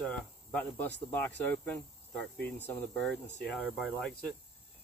uh, about to bust the box open, start feeding some of the birds and see how everybody likes it.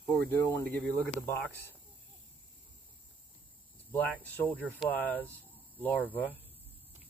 Before we do, I wanted to give you a look at the box. It's black soldier flies larva.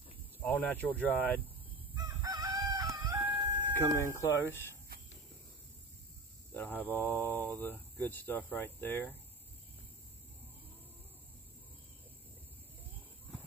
It's all natural dried. Come in close. That'll have all the good stuff right there.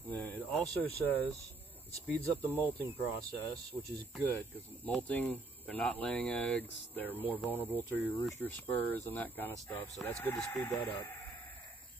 And then it also says it speeds up the molting process, which is good because molting, they're not laying eggs, they're more vulnerable to your rooster spurs and that kind of stuff. So that's good to speed that up.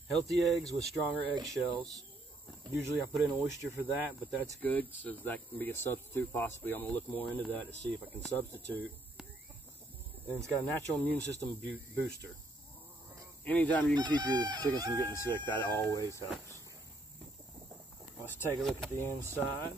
Healthy eggs with stronger eggshells. Usually I put in oyster for that, but that's good so that can be a substitute possibly. I'm gonna look more into that to see if I can substitute. And it's got a natural immune system booster. Anytime you can keep your chickens from getting sick, that always helps. Let's take a look at the inside.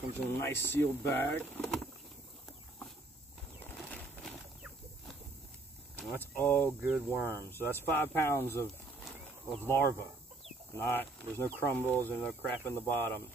Comes in a nice sealed bag. And that's all good worms. So that's five pounds of, of larva. Not there's no crumbles and no crap in the bottom.